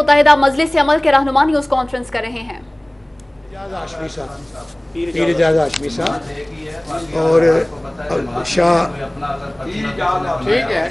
متحدہ مجلس عمل کے رہنما نیوز کانفرنس کر رہے ہیں۔ پیر اعجاز ہاشمی صاحب۔ اور شاہ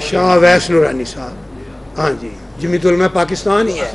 شاہ ویس نورانی صاحب۔ ہاں جی جمیت علماء پاکستان ہی ہے۔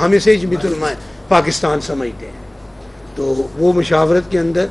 ہم اسے جمیت علماء پاکستان سمجھتے ہیں۔ تو وہ مشاورت کے اندر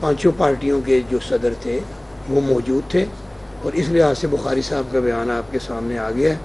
پانچوں پارٹیوں کے جو صدر تھے وہ موجود تھے۔ اور اس لحاظ سے بخاری صاحب کا بیان آپ کے سامنے آ گیا ہے۔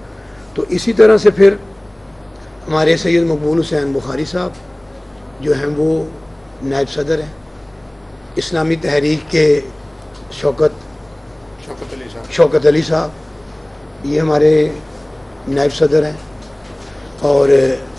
تو اسی طرح سے پھر ہمارے سید مقبول حسین بخاری صاحب جو ہیں وہ نائب صدر ہیں۔ اسلامی تحریک کے شوکت شوکت علی صاحب۔ شوکت علی صاحب یہ ہمارے نائب صدر ہیں۔ اور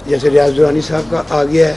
جیسے ریاض دورانی صاحب کا آ گیا ہے۔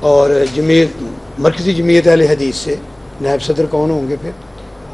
اور جمیعت مرکزی جمیعت اہل حدیث سے نائب صدر کون ہوں گے پھر؟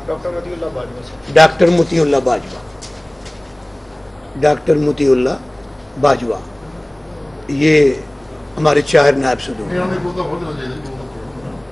ڈاکٹر مدی اللہ باجوہ ڈاکٹر متی اللہ باجوہ۔ ڈاکٹر متی اللہ باجوہ۔ یہ ہمارے چار نائب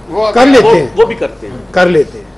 وہ کر لیتے ہیں۔ وہ بھی کرتے ہیں۔ کر لیتے ہیں۔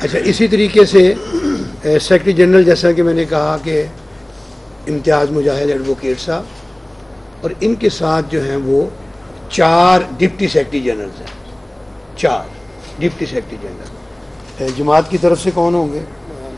اچھا اسی طریقے سے سیکرٹری جنرل جیسا کہ میں نے کہا کہ امتیاز مجاہد ایڈوکیٹ صاحب اور ان کے ساتھ جو ہیں وہ چار ڈپٹی سیکرٹری جنرلز ہیں۔ چار ڈپٹی سیکرٹری جنرل۔ جماعت کی طرف سے کون ہوں گے؟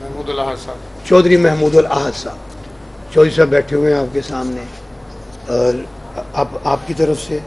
محمود اللہ صاحب۔ چودھری محمود الاحد صاحب۔ چودھری صاحب بیٹھے ہوئے ہیں آپ کے سامنے۔ آپ آپ کی طرف سے؟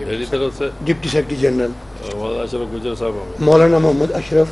میری طرف سے؟ Deputy secretary general. Maulana Ashraf Gujjar صاحب ہوں۔ گے مولانا محمد اشرف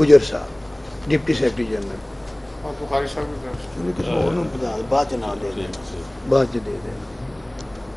گجر صاحب ڈپٹی سیکرٹری جنرل۔ نہ دے دینا۔ دے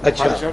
اچھا۔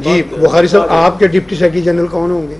جی بخاری صاحب آپ کے ڈپٹی سیکرٹری جنرل کون ہوں گے؟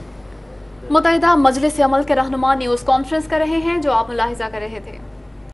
متحدہ مجلس عمل کے رہنما نیوز کانفرنس کر رہے ہیں جو آپ ملاحظہ کر رہے تھے۔